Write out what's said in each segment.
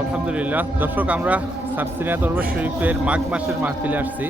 আলহামদুলিল্লাহ। দর্শক, আমরা সারসিনা দরবার শরীফের মাঘ মাসের মাহফিলে আসছি।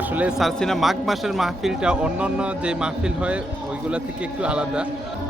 আসলে সারসিনা, মাঘ মাসের মাহফিলটা অন্য অন্য যে মাহফিল হয়, ওইগুলা থেকে একটু আলাদা।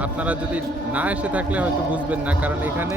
আপনারা যদি না এসে থাকলে হয়তো বুঝবেন না, কারণ এখানে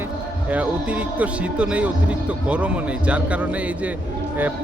অতিরিক্ত শীতও নেই, অতিরিক্ত গরমও নেই, যার কারণে এই যে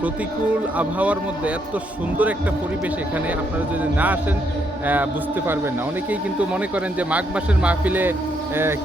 প্রতিকূল আবহাওয়ার মধ্যে এত সুন্দর একটা পরিবেশ এখানে, আপনারা যদি না আসেন বুঝতে পারবেন না। অনেকেই কিন্তু মনে করেন যে, মাঘ মাসের মাহফিলে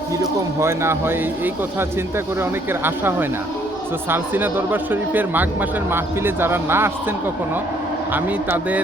কীরকম হয়, না হয়, এই- কথা চিন্তা করে অনেকের আশা হয় না। তো সালসিনা দরবার শরীফের মাঘ মাসের মাহফিলে যারা না আসছেন কখনো, আমি তাদের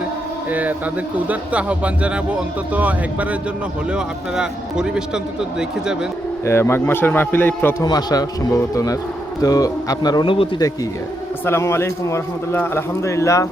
তাদেরকে উদার্ত আহ্বান জানাব। অন্তত একবারের জন্য হলেও আপনারা পরিবেশটা অন্তত দেখে যাবেন। মাঘ মাসের মাহফিলে এই প্রথম আসা সম্ভবত ওনার। তো আপনার অনুভূতিটা কি? আসসালামু আলাইকুম রহমতুল্লাহ। আলহামদুলিল্লাহ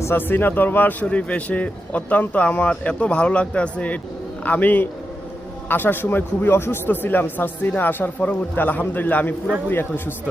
সাসিনা দরবার শরীফ এসে অত্যন্ত আমার এত ভালো লাগতে আছে আমি আসার সময় খুবই অসুস্থ ছিলাম সাস্তিনা আসার পরবর্তী আলহামদুলিল্লাহ আমি পুরোপুরি এখন সুস্থ।